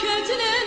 kötüler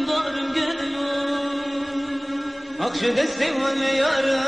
gönlüm varım gönlüm deste var yara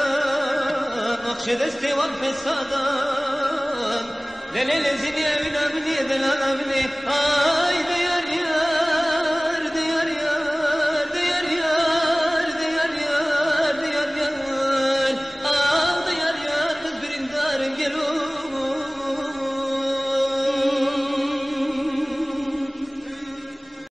Akşı deste var fesadan. Lele lezini evin avni edel avni Aaaa ah,